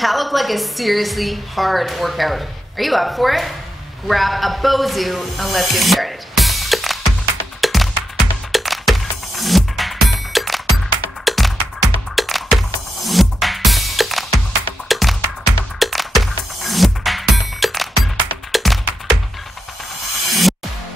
That looked like a seriously hard workout. Are you up for it? Grab a Bosu and let's get started.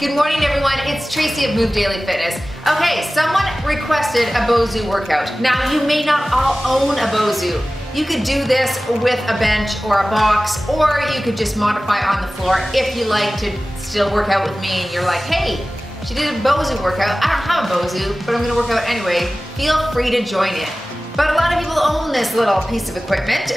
Good morning everyone, it's Tracy of Move Daily Fitness. Okay, someone requested a Bosu workout. Now you may not all own a Bosu. You could do this with a bench or a box, or you could just modify on the floor if you like to still work out with me and you're like, hey, she did a Bosu workout. I don't have a Bosu, but I'm gonna work out anyway. Feel free to join in. But a lot of people own this little piece of equipment.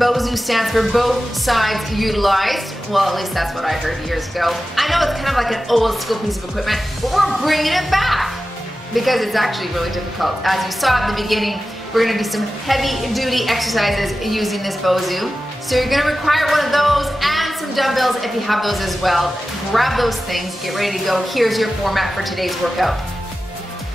BOSU stands for both sides utilized. Well, at least that's what I heard years ago. I know it's kind of like an old school piece of equipment, but we're bringing it back because it's actually really difficult. As you saw at the beginning, we're gonna do some heavy duty exercises using this BOSU. So you're gonna require one of those and some dumbbells if you have those as well. Grab those things, get ready to go. Here's your format for today's workout.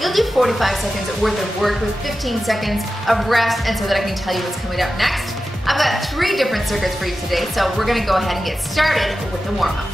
You'll do 45 seconds worth of work with 15 seconds of rest and so that I can tell you what's coming up next. I've got three different circuits for you today, so we're gonna go ahead and get started with the warm-up.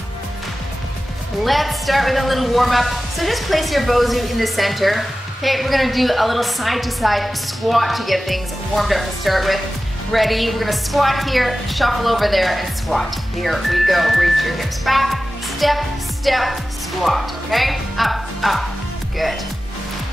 Let's start with a little warm-up. So just place your Bosu in the center. Okay, we're gonna do a little side-to-side -side squat to get things warmed up to start with. Ready, we're gonna squat here, shuffle over there, and squat. Here we go, reach your hips back, step, step, squat, okay? Up, up, good.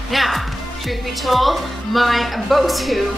Now, truth be told, my Bosu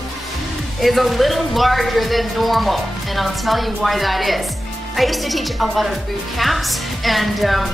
is a little larger than normal, and I'll tell you why that is. I used to teach a lot of boot camps, and um,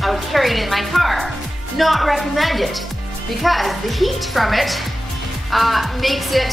I would carry it in my car. Not recommended, because the heat from it uh, makes it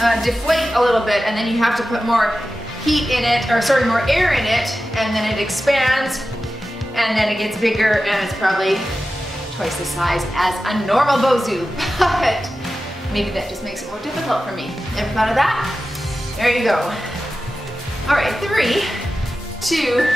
uh, deflate a little bit, and then you have to put more heat in it, or sorry, more air in it, and then it expands, and then it gets bigger, and it's probably twice the size as a normal Bosu, but maybe that just makes it more difficult for me. Ever thought of that? There you go. All right, three, two,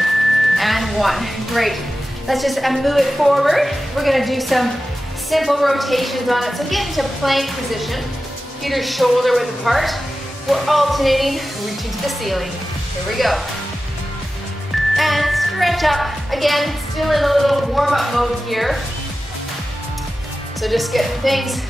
and one. Great. Let's just move it forward. We're gonna do some simple rotations on it. So get into plank position. Are shoulder width apart. We're alternating, reaching to the ceiling. Here we go. And stretch up. Again, still in a little warm-up mode here. So just getting things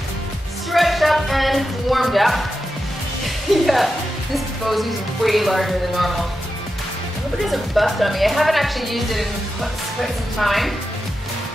stretched up and warmed up. yeah, this Bosu is way larger than normal. I hope it doesn't bust on me. I haven't actually used it in quite some time.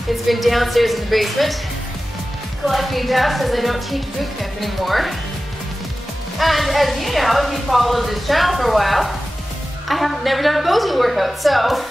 It's been downstairs in the basement collecting dust as I don't teach boot camp anymore. And as you know, if you followed this channel for a while, I have never done a Bosu workout, so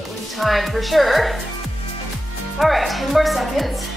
it was time for sure. All right, 10 more seconds.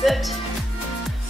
That's it.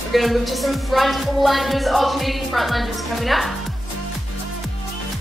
We're gonna move to some front lunges, alternating front lunges coming up.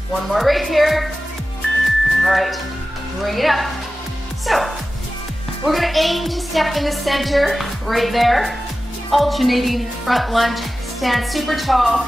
One more right here. All right, bring it up. So, we're gonna aim to step in the center, right there. Alternating front lunge, stand super tall,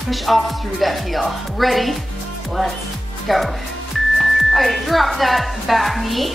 push off through that heel. Ready? Let's go. All right, drop that back knee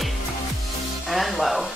and low.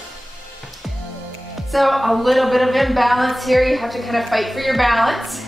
So a little bit of imbalance here. You have to kind of fight for your balance.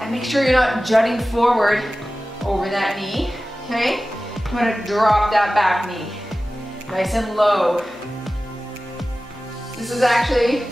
And make sure you're not jutting forward over that knee, okay? You wanna drop that back knee. Nice and low. This is actually,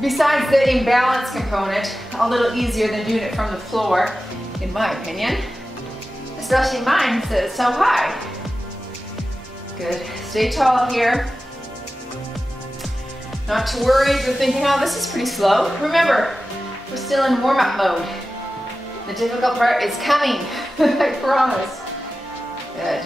besides the imbalance component, a little easier than doing it from the floor, in my opinion. Especially mine since it's so high. Good, stay tall here. Not to worry if you're thinking, oh, this is pretty slow. Remember, we're still in warm-up mode. The difficult part is coming, I promise. Good.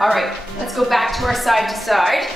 All right, let's go back to our side to side.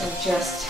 So just,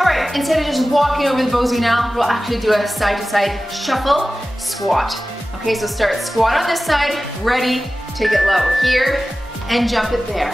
all right, instead of just walking over the Bosu now, we'll actually do a side to side shuffle squat. Okay, so start squat on this side, ready, take it low here, and jump it there.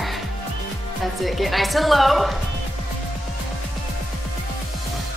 That's it, get nice and low.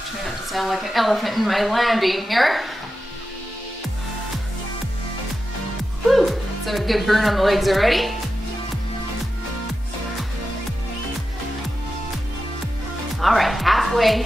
Try not to sound like an elephant in my landing here. Whew, so a good burn on the legs already. All right, halfway.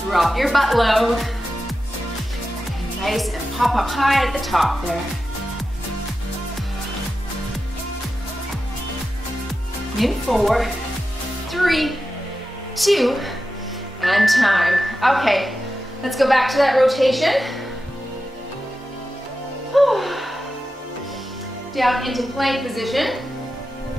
Drop your butt low. Nice and pop up high at the top there. In four, three, two, and time. Okay, let's go back to that rotation. Down into plank position.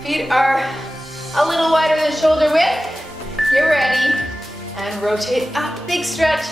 Feet are a little wider than shoulder width. Get ready and rotate up, big stretch,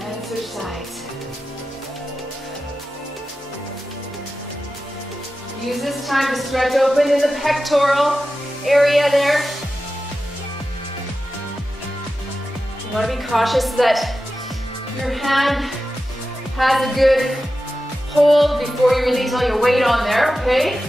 and switch sides. Use this time to stretch open in the pectoral area there. You want to be cautious that your hand has a good hold before you release all your weight on there, okay?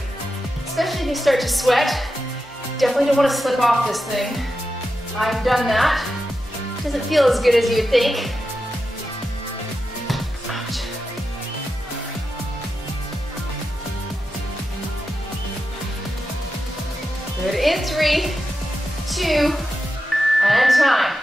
Especially if you start to sweat. Definitely don't want to slip off this thing. I've done that. Doesn't feel as good as you'd think. Good, in three, two, and time.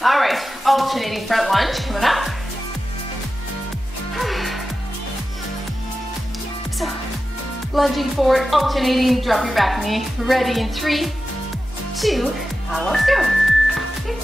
All right, alternating front lunge coming up. So, lunging forward, alternating, drop your back knee. Ready in three, two, and let's go. Okay.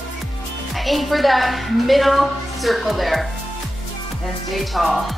Aim for that middle circle there and stay tall.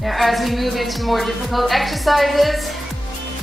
Now as we move into more difficult exercises,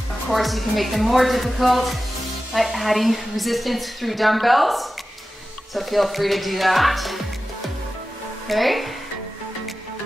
of course you can make them more difficult by adding resistance through dumbbells. So feel free to do that. Okay.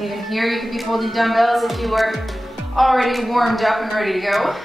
Even here you could be holding dumbbells if you were already warmed up and ready to go.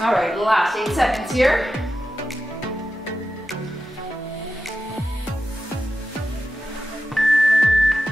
All right, last eight seconds here.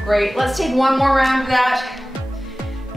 Great, let's take one more round of that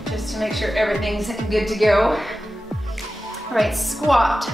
just to make sure everything's good to go. All right, squat,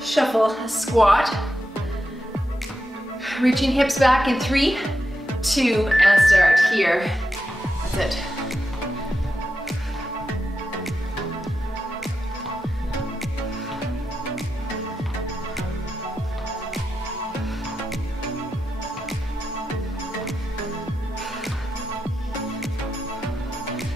shuffle, squat. Reaching hips back in three, two, and start here. That's it.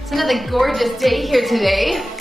It's another gorgeous day here today.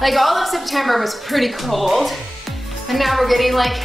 Like all of September was pretty cold, and now we're getting like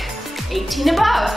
18 above,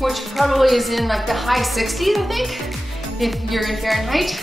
which probably is in like the high 60s, I think, if you're in Fahrenheit.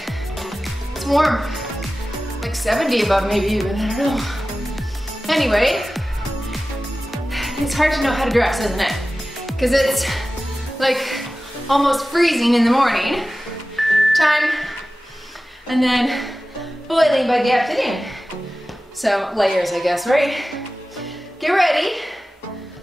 It's warm, like 70 above maybe even, I don't know. Anyway, it's hard to know how to dress, isn't it? Because it's like almost freezing in the morning time, and then boiling by the afternoon. So layers, I guess, right? Get ready.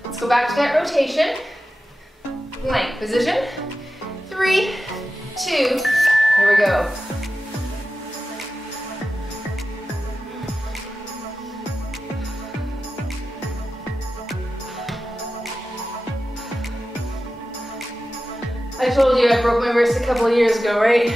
Let's go back to that rotation. Plank position. Three, two, here we go. I told you I broke my wrist a couple years ago, right?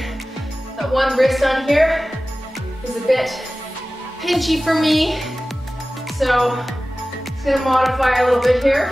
That one wrist on here is a bit pinchy for me. So it's gonna modify a little bit here.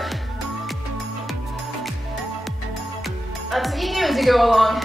That's what you do as you go along.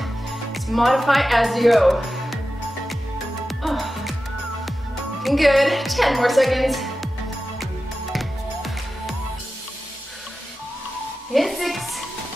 Just modify as you go. Oh, looking good. 10 more seconds. In six,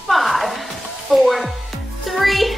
five, four, three,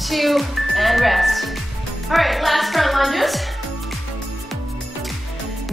two, and rest. All right, last front lunges.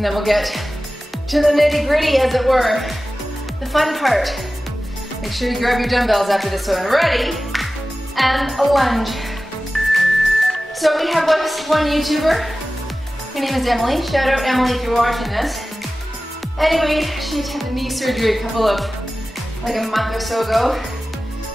And then we'll get to the nitty gritty as it were. The fun part. Make sure you grab your dumbbells after this one. Ready? And a lunge. So we have one YouTuber. Her name is Emily. Shout out Emily if you're watching this. Anyway, she had knee surgery a couple of, like a month or so ago.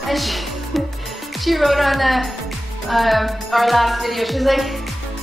And she, she wrote on the, uh, our last video, she's like,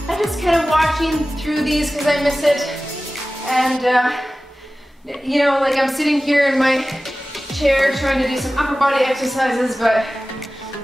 I'm just kind of watching through these because I miss it. And, uh, you know, like I'm sitting here in my chair trying to do some upper body exercises, but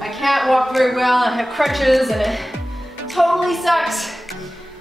I can't walk very well. I have crutches and it totally sucks.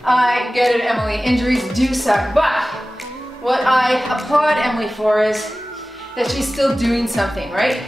I get it, Emily. Injuries do suck, but what I applaud Emily for is that she's still doing something, right?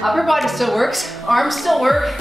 Upper body still works, arms still work.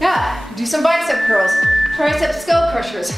Yeah, do some bicep curls, tricep skull crushers.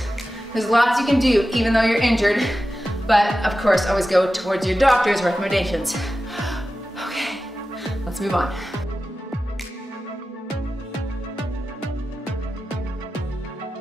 There's lots you can do even though you're injured, but of course always go towards your doctor's recommendations. Okay, let's move on.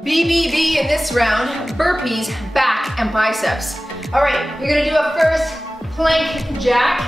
BBB in this round, burpees, back and biceps. All right, you're gonna do a first plank jack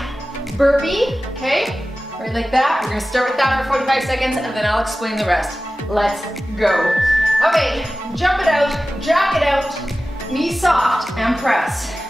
burpee, okay? Right like that. We're gonna start with that for 45 seconds and then I'll explain the rest. Let's go. Okay, jump it out, jack it out, knee soft and press.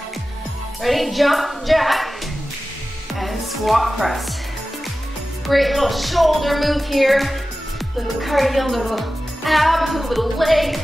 Ready, jump, jack, and squat press. Great little shoulder move here. Little cardio, little ab, little leg,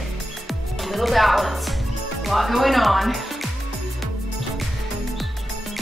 little balance. A lot going on.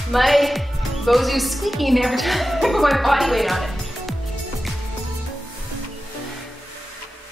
My Bosu's squeaking every time I put my body weight on it.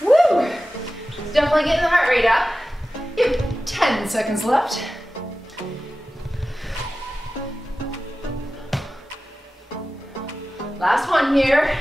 Woo! Definitely getting the heart rate up. You have 10 seconds left. Last one here.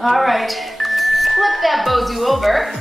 All right, flip that Bosu over.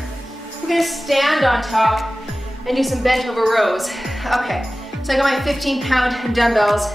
We're gonna stand on top and do some bent over rows. Okay, so I got my 15 pound dumbbells.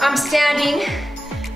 I'm standing,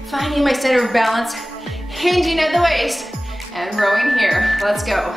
finding my center of balance, hinging at the waist, and rowing here. Let's go.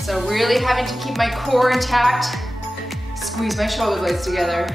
So really having to keep my core intact, squeeze my shoulder blades together.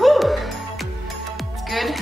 Whew, it's good.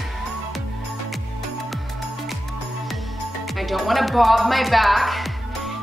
I don't want to bob my back.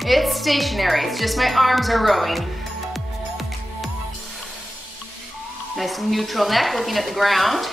It's stationary, it's just my arms are rowing. Nice neutral neck, looking at the ground.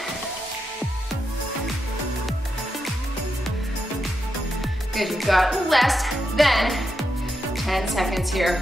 Good, you've got less than 10 seconds here.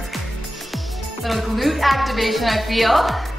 Little glute activation, I feel.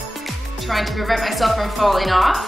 Trying to prevent myself from falling off.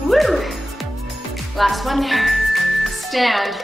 Woo! Last one there. Stand.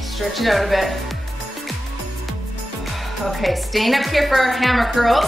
Stretch it out a bit. Okay, staying up here for our hammer curls.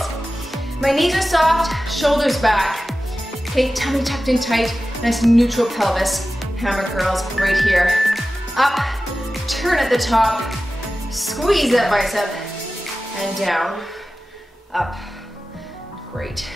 My knees are soft, shoulders back. Okay, tummy tucked in tight, nice neutral pelvis. Hammer curls right here. Up, turn at the top, squeeze that bicep, and down, up. Great.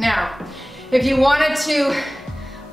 Now, if you wanted to,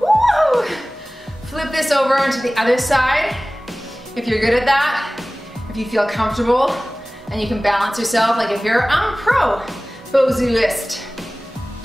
woo, flip this over onto the other side, if you're good at that, if you feel comfortable and you can balance yourself, like if you're, I'm a pro Bozuist.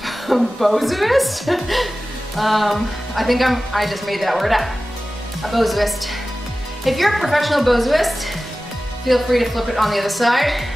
Bozuist? um, I think I'm, I just made that word up. A Bozuist. If you're a professional Bozuist, feel free to flip it on the other side.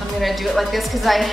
I'm gonna do it like this because I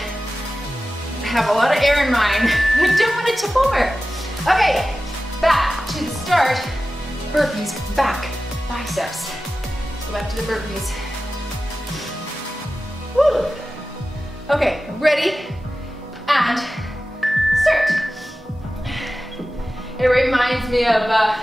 have a lot of air in mine. I don't want it to over. Okay, back to the start. Burpees, back, biceps. Go back to the burpees. Woo. Okay, ready, and start. It reminds me of, uh,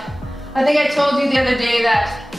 I think I told you the other day that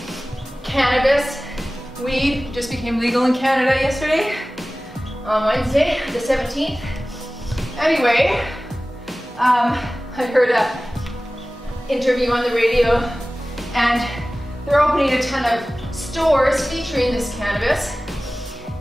cannabis, weed, just became legal in Canada yesterday, on Wednesday, the 17th. Anyway, um, I heard a interview on the radio and they're opening a ton of stores featuring this cannabis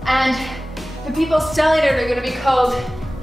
and the people selling it are gonna be called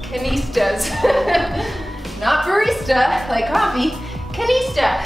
canistas. Not barista, like coffee, canista.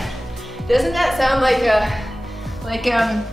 Doesn't that sound like a, like um,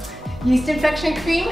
yeast infection cream?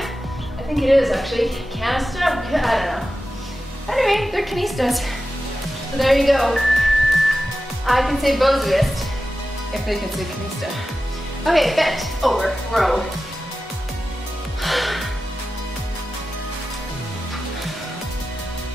I think it is actually. Canista? I don't know. Anyway, they're canistas. So there you go. I can say Bosuist if they can say Canista. Okay, bent, oh, over, row.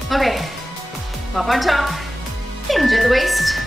Okay, up on top, hinge at the waist,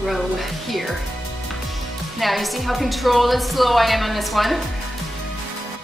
row here. Now you see how controlled and slow I am on this one.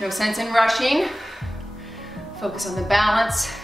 No sense in rushing. Focus on the balance.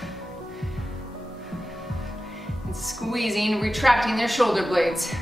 Squeezing, retracting their shoulder blades.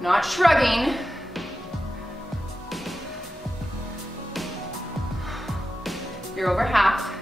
Not shrugging. You're over half.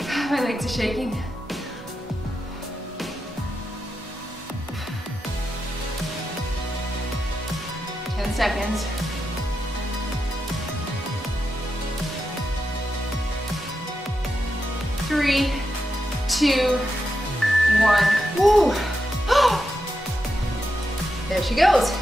My legs are shaking. Ten seconds. Three, two, one. Woo! There she goes.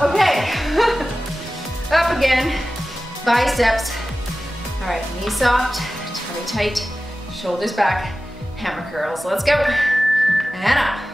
Okay, up again, biceps. All right, knees soft, tummy tight, shoulders back, hammer curls. Let's go. And up.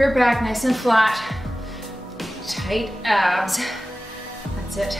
Your back nice and flat. Tight abs. That's it.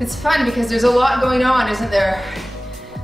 It's fun because there's a lot going on, isn't there?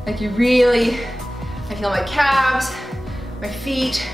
Like you really, I feel my calves, my feet,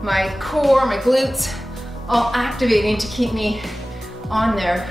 my core, my glutes, all activating to keep me on there.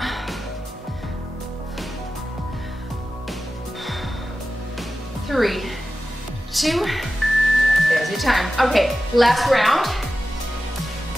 Three, two. Okay, last round.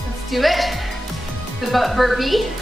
Let's do it. The butt burpee.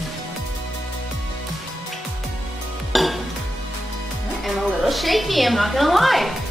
I'm a little shaky, I'm not gonna lie.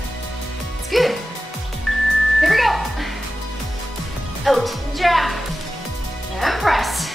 It's good. Here we go. Oh, Out, jab, and press.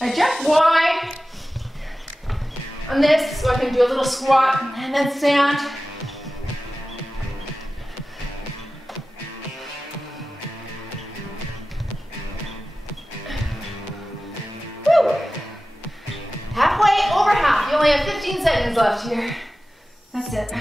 I jump wide on this so I can do a little squat and then stand. Woo! Halfway, over half. You only have 15 seconds left here. That's it.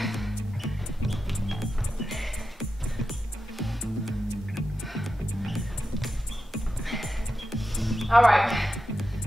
All right,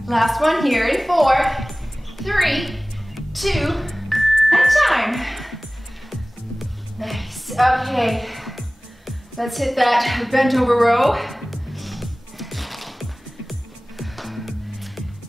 last one here in four, three, two, and time. Nice, okay. Let's hit that bent over row.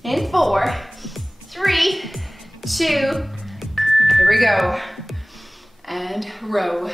In four, three, two, here we go. And row.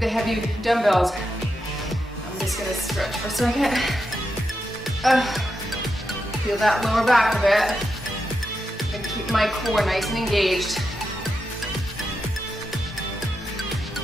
The heavy dumbbells. I'm just gonna stretch for a second. Uh, feel that lower back a bit. And keep my core nice and engaged.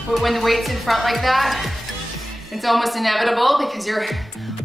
But when the weight's in front like that, it's almost inevitable because you're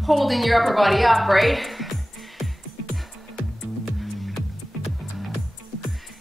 holding your upper body up, right?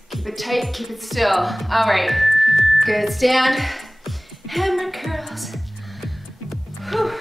Keep it tight, keep it still. All right, good stand. Hammer curls. Whew.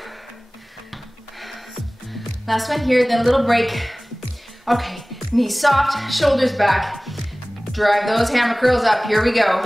Last one here, then a little break. Okay, knees soft, shoulders back. Drive those hammer curls up, here we go.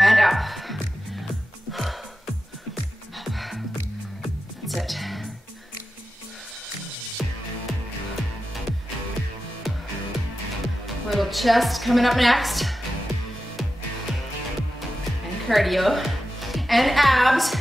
And up. That's it. Little chest coming up next. And cardio. And abs.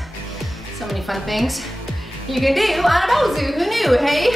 So many fun things you can do on a Bosu. Who knew, hey?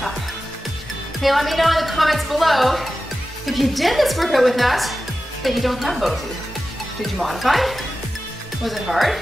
Ah. Hey, let me know in the comments below if you did this workout with us that you don't have Bosu. Did you modify? Was it hard?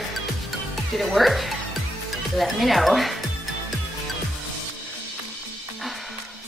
Did it work? Let me know.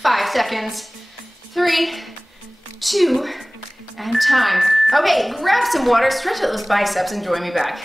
Five seconds. Three, two, and time. Okay, grab some water, stretch out those biceps, and join me back.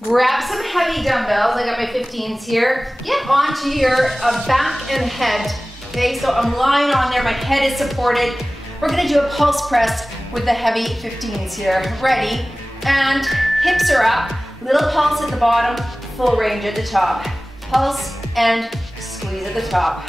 Grab some heavy dumbbells. I got my 15s here. Get onto your uh, back and head. Okay, so I'm lying on there. My head is supported. We're gonna do a pulse press with the heavy 15s here. Ready? And hips are up. Little pulse at the bottom, full range at the top. Pulse and Squeeze at the top.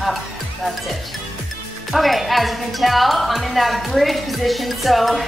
Up, that's it. Okay, as you can tell, I'm in that bridge position, so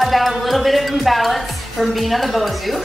I've got a little bit of imbalance from being on the Bosu.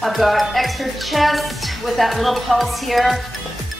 I've got extra chest with that little pulse here,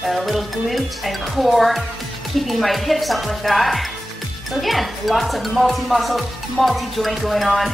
got a little glute and core, keeping my hips up like that. So again, lots of multi-muscle, multi-joint going on.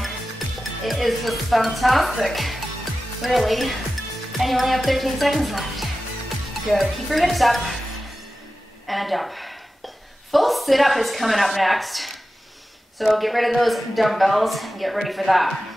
It is just fantastic, really. And you only have 13 seconds left. Good, keep your hips up and up. Full sit-up is coming up next. So get rid of those dumbbells and get ready for that.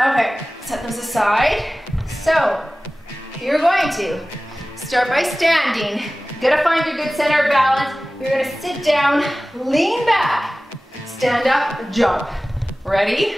Okay, set those aside. So, you're going to start by standing. You're gonna find your good center of balance. You're gonna sit down, lean back, stand up, jump. Ready?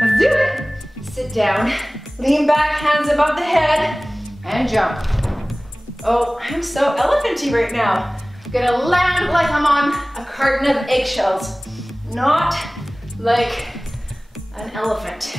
Let's do it. Sit down, lean back, hands above the head, and jump. Oh, I'm so elephanty right now. I'm gonna land like I'm on a carton of eggshells, not like an elephant.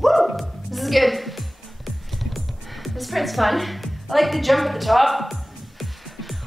Woo! This is good. This part's fun. I like the jump at the top.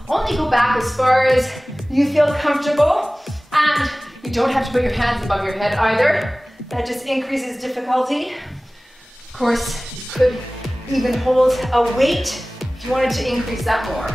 Only go back as far as you feel comfortable and you don't have to put your hands above your head either. That just increases difficulty. Of course, you could even hold a weight you wanted to increase that more.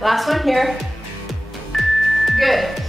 Last one here. Good.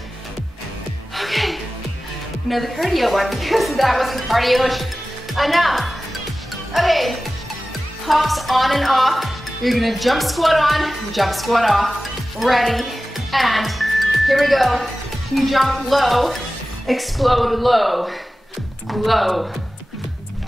Okay, another cardio one because that wasn't cardio-ish enough. Okay, hops on and off. You're gonna jump squat on, jump squat off. Ready, and here we go. You jump low, explode low, low,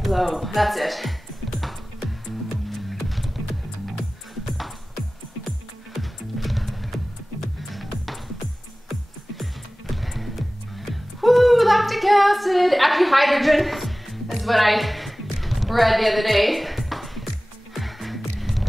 low. That's it. Woo, lactic acid. Hydrogen is what I read the other day.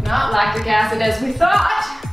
Not lactic acid as we thought.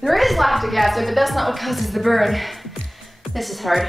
There is lactic acid, but that's not what causes the burn. This is hard.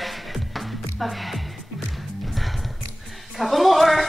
Okay. Couple more.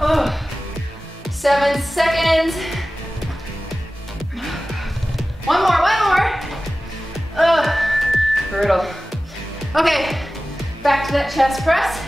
Oh, seven seconds. One more, one more. Ugh, brutal. Okay, back to that chest press.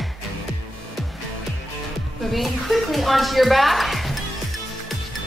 Moving quickly onto your back.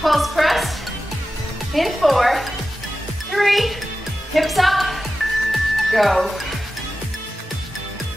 Pulse press. In four, three, hips up, go.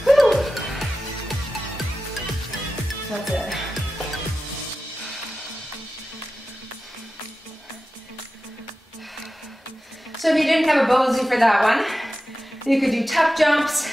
Whew. That's it. So if you didn't have a Bosu for that one, you could do tuck jumps,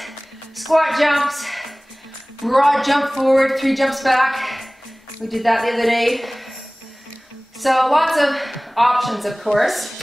squat jumps, broad jump forward, three jumps back. We did that the other day. So lots of options, of course.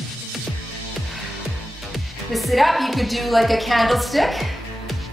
The sit up, you could do like a candlestick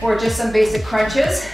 or just some basic crunches.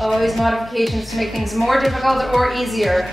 Always modifications to make things more difficult or easier.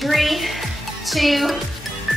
Three, two,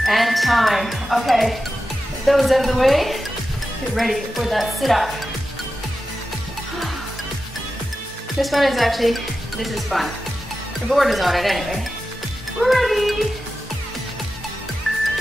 and time. Okay, get those out of the way. Get ready for that sit up. This one is actually, this is fun. The board is on it anyway. We're ready.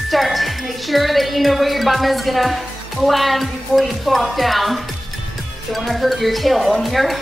Start. Make sure that you know where your bum is gonna land before you plop down. Don't wanna hurt your tailbone here.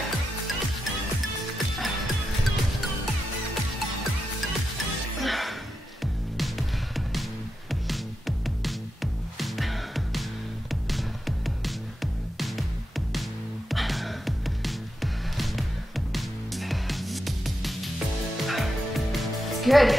Good.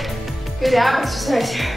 Good ab exercise here.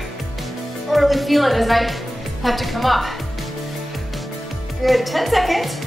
I really feel it as I have to come up. Good, 10 seconds.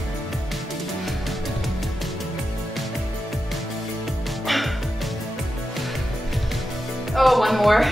Oh, one more.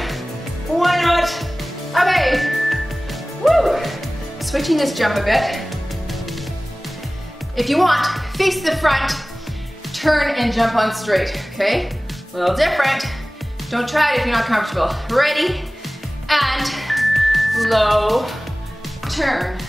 Why not? Okay. Woo! Switching this jump a bit. If you want, face the front, turn and jump on straight, okay? A little different. Don't try it if you're not comfortable. Ready? And low, turn,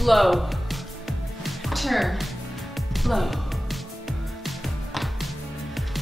low, turn, low.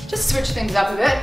Just switch things up a bit.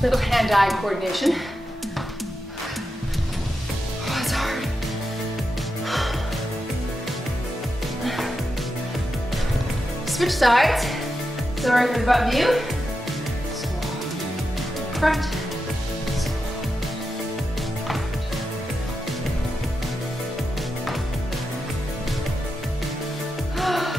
Little hand-eye coordination. Oh, it's hard. Switch sides. Sorry for the butt view. Front.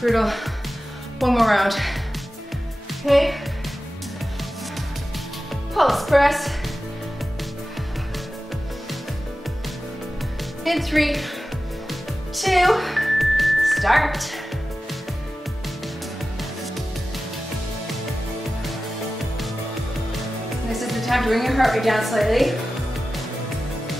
brutal. One more round.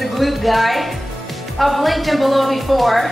The glute guy. I've linked him below before.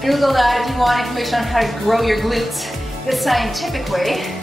Google that if you want information on how to grow your glutes the scientific way.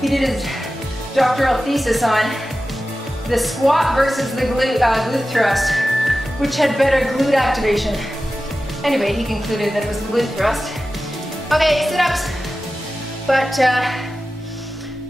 He did his doctoral thesis on the squat versus the glute, uh, glute thrust, which had better glute activation. Anyway, he concluded that it was the glute thrust. Okay, sit-ups. But uh,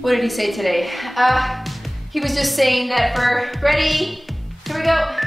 what did he say today? Uh, he was just saying that for, ready, here we go.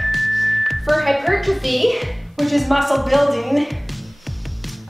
For hypertrophy, which is muscle building,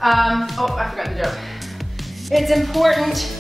um, oh, I forgot the joke. It's important,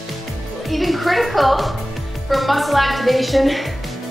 even critical, for muscle activation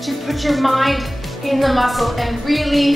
to put your mind in the muscle and really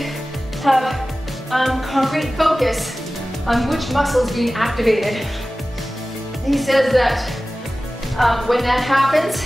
have um, concrete focus on which muscle is being activated. He says that um, when that happens,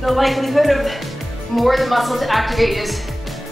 the likelihood of more of the muscle to activate is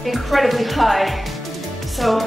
incredibly high. So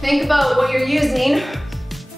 think about what you're using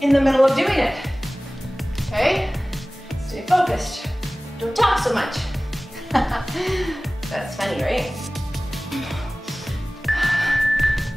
in the middle of doing it. Okay? Stay focused. Don't talk so much. That's funny, right?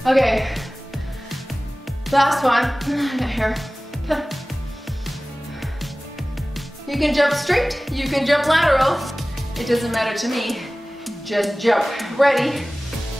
Okay, Last one, hair. You can jump straight, you can jump lateral. It doesn't matter to me. Just jump. Ready,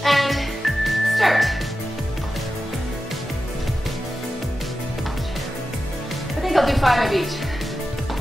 and start. I think I'll do five of each.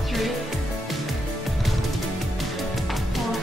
Three, four,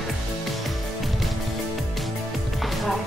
five,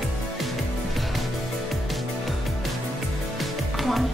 One,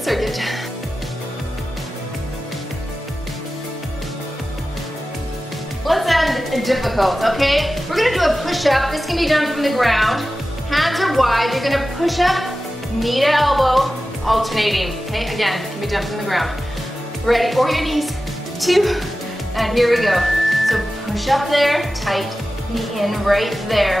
right there.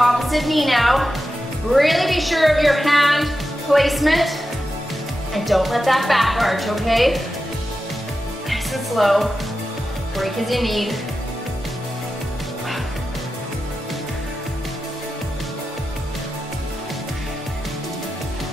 Opposite knee now. Really be sure of your hand placement and don't let that back arch, okay? Nice and slow. Break as you need.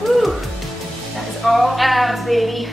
Whew. That is all abs, baby.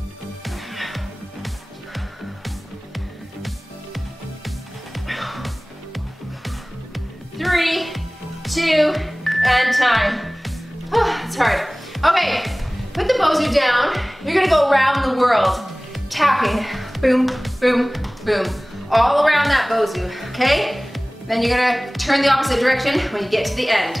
You're gonna turn the opposite direction when you get to the end.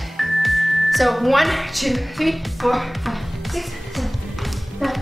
So one, two, three, four, five, six, seven.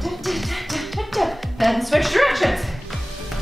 Then switch directions.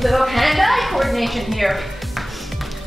Little hand-eye coordination here.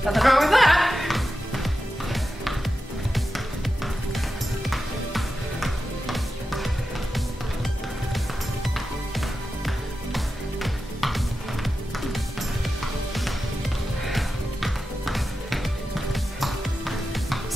Nothing wrong with that.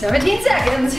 Seventeen seconds.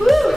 Woo!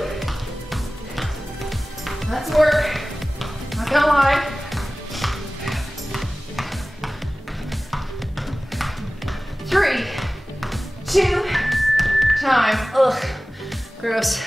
Let's work. Not gonna lie. Three, two, time. Ugh, gross.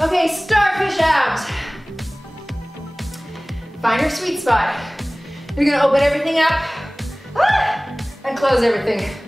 Okay, starfish abs. Find your sweet spot. You're gonna open everything up ah, and close everything.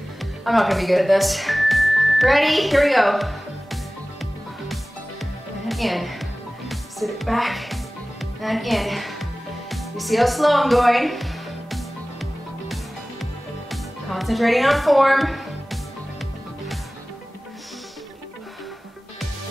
I'm not gonna be good at this. Ready? Here we go. And in. Sit it back and in. You see how slow I'm going? Concentrating on form.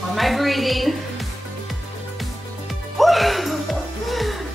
On my breathing.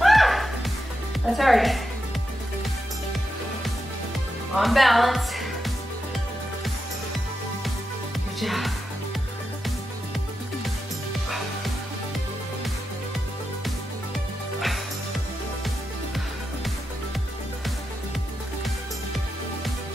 Ah, that's hard. On balance. Job.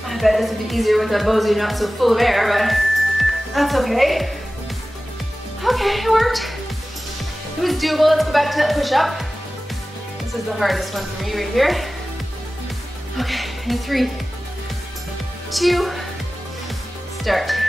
I bet this would be easier with a Bosu not so full of air, but that's okay. Okay, it worked. It was doable. Let's go back to that push-up. This is the hardest one for me right here. Okay, in three, two, start.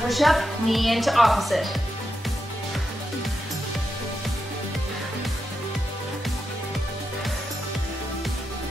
Push up, knee into opposite.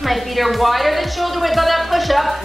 My feet are wider than shoulder width on that push up.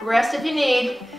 Rest if you need.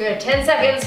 Good, 10 seconds.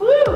Woo!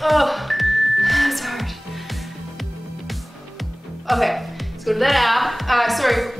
Oh, that's hard. Okay, let's go to that app. Uh, sorry,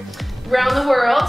round the world.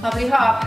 Hoppity hop.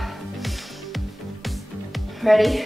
Ready?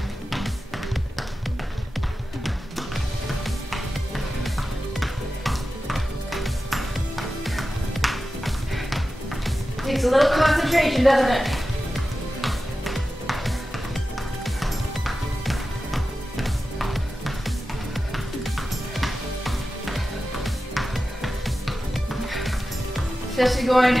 Especially going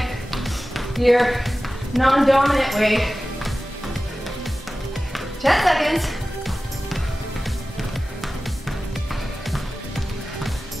your non-dominant way. 10 seconds.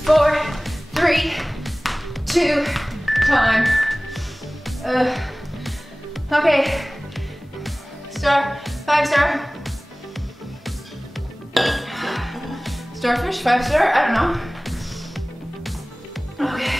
Four, three, two, time. Uh, okay. Star, five star. Starfish, five star, I don't know. Okay,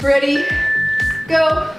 ready, go.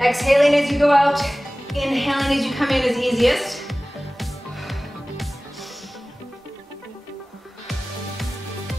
Exhaling as you go out, inhaling as you come in is easiest.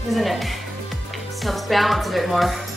Isn't it? This helps balance a bit more.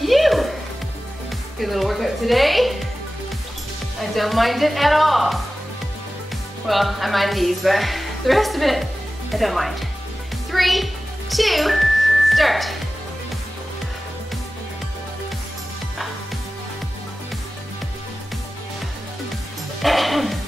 You. Good little workout today. I don't mind it at all. Well, I mind these, but the rest of it, I don't mind. Three, two, start.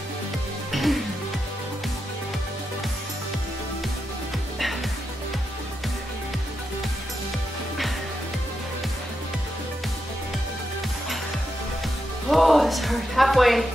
Halfway.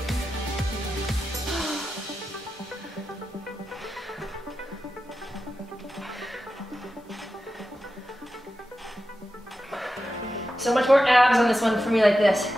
So much more abs on this one for me like this.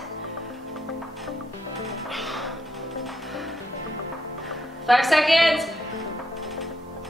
Five seconds.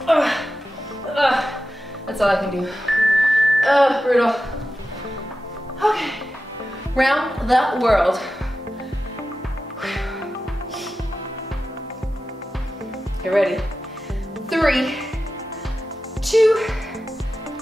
Ugh. Ugh. That's all I can do. Ugh, brutal. Okay. Round the world. Get ready. Three, two,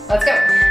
let's go.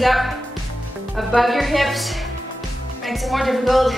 Legs up, above your hips. Makes it more difficult.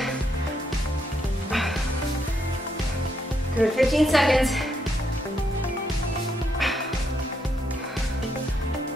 Good, 15 seconds.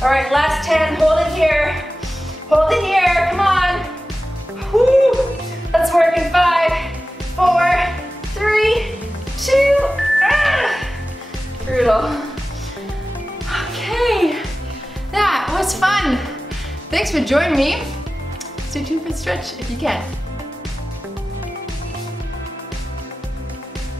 All right, last 10, hold it here. Hold it here, come on. Woo. Let's work in five, four, three, two, ah. Brutal. Okay, that was fun. Thanks for joining me. Stay tuned for the stretch if you can.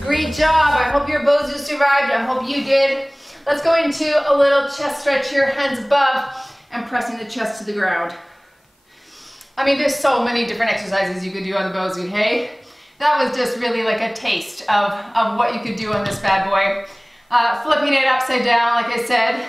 Great job. I hope your Bosu survived. I hope you did. Let's go into a little chest stretch here, hands above, and pressing the chest to the ground. I mean, there's so many different exercises you could do on the Bosu, hey? That was just really like a taste of, of what you could do on this bad boy. Uh, flipping it upside down, like I said,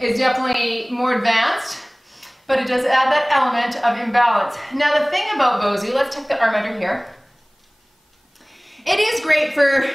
is definitely more advanced, but it does add that element of imbalance. Now the thing about Bosu, let's tuck the arm under here. It is great for,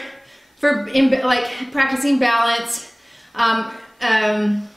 for like practicing balance, um, um,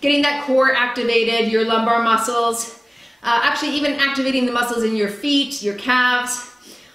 getting that core activated, your lumbar muscles, uh, actually even activating the muscles in your feet, your calves,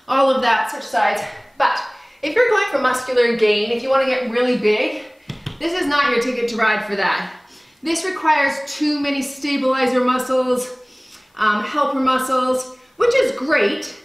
all of that such sides. But if you're going for muscular gain, if you want to get really big, this is not your ticket to ride for that. This requires too many stabilizer muscles, um, helper muscles, which is great,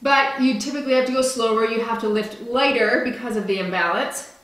but you typically have to go slower. You have to lift lighter because of the imbalance.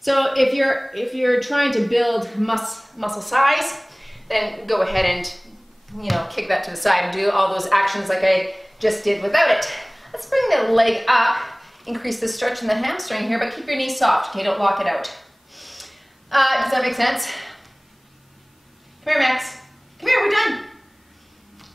So if you're if you're trying to build mus muscle size, then go ahead and you know kick that to the side and do all those actions like I just did without it. Let's bring the leg up, increase the stretch in the hamstring here, but keep your knee soft. Okay, don't lock it out. Uh, does that make sense? Come here, Max. Come here, we're done.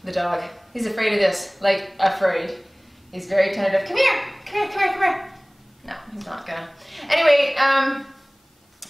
The dog. He's afraid of this. Like, afraid. He's very tentative. Come here. Come here, come here, come here. No, he's not gonna. Anyway, um,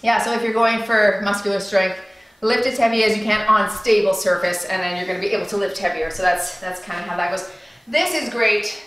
yeah, so if you're going for muscular strength, lift as heavy as you can on stable surface, and then you're gonna be able to lift heavier. So that's, that's kind of how that goes. This is great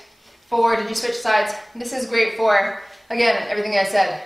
for, did you switch sides? This is great for, again, everything I said,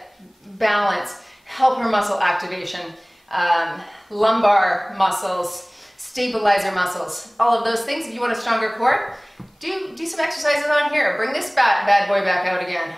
balance, helper muscle activation, um, lumbar muscles, stabilizer muscles, all of those things. If you want a stronger core, do, do some exercises on here. Bring this bad, bad boy back out again.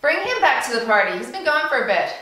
Bring him back to the party. He's been gone for a bit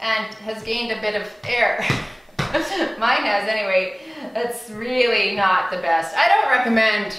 and has gained a bit of air. Mine has anyway. That's really not the best. I don't recommend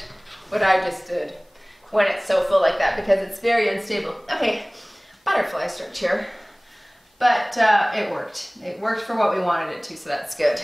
what I just did when it's so full like that because it's very unstable. Okay, butterfly stretch here. But uh, it worked. It worked for what we wanted it to, so that's good.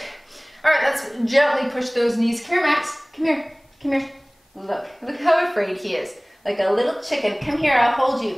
All right, let's gently push those knees. Come here, Max. Come here. Come here. Look, look how afraid he is. Like a little chicken. Come here, I'll hold you.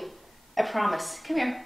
I promise. Come here.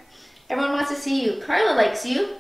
Everyone wants to see you. Carla likes you.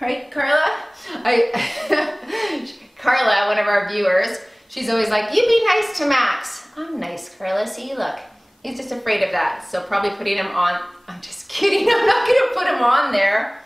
Right, Carla? I, Carla, one of our viewers, she's always like, you be nice to Max. I'm nice, Carla. See, look. He's just afraid of that. So probably putting him on, I'm just kidding. I'm not gonna put him on there.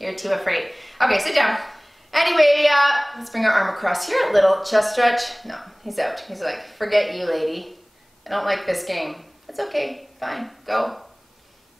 You're too afraid. Okay, sit down. Anyway, uh, let's bring our arm across here. A little chest stretch. No, he's out. He's like, forget you, lady. I don't like this game. It's okay. Fine. Go.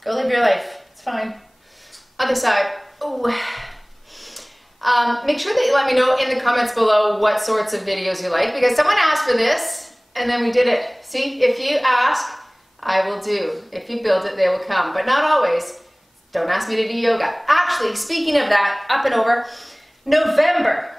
Go live your life. It's fine. Other side. Ooh. Um, make sure that you let me know in the comments below what sorts of videos you like because someone asked for this and then we did it. See, if you ask, I will do. If you build it, they will come, but not always. Don't ask me to do yoga. Actually, speaking of that, up and over, November.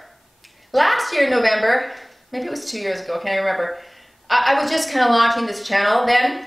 Last year, November, maybe it was two years ago, I can't remember. I, I was just kind of launching this channel then.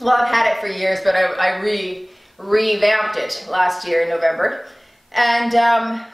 Well, I've had it for years, but I, I re revamped it last year in November. And, um,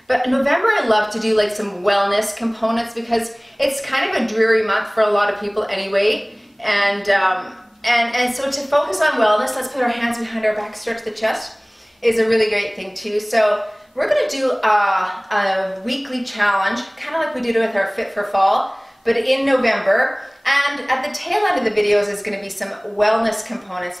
but November I love to do like some wellness components because it's kind of a dreary month for a lot of people anyway. And, um, and, and so to focus on wellness, let's put our hands behind our back, stretch the chest, is a really great thing too. So we're gonna do a, a weekly challenge, kind of like we did with our Fit for Fall, but in November. And at the tail end of the videos is gonna be some wellness components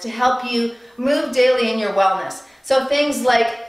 to help you move daily in your wellness. So things like,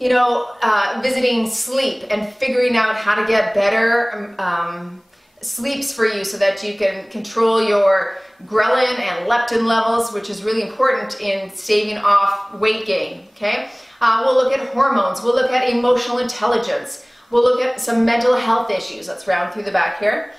you know, uh, visiting sleep and figuring out how to get better um, sleeps for you so that you can control your ghrelin and leptin levels, which is really important in staving off weight gain, okay? Uh, we'll look at hormones, we'll look at emotional intelligence, we'll look at some mental health issues. Let's round through the back here.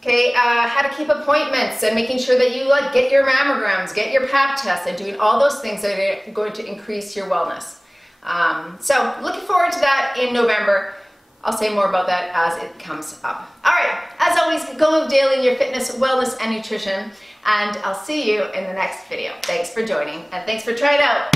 Okay, uh, how to keep appointments and making sure that you like get your mammograms, get your pap tests, and doing all those things that are going to increase your wellness. Um, so looking forward to that in November. I'll say more about that as it comes up. All right, as always, go move daily in your fitness, wellness, and nutrition, and I'll see you in the next video. Thanks for joining, and thanks for trying out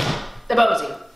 the Bosu.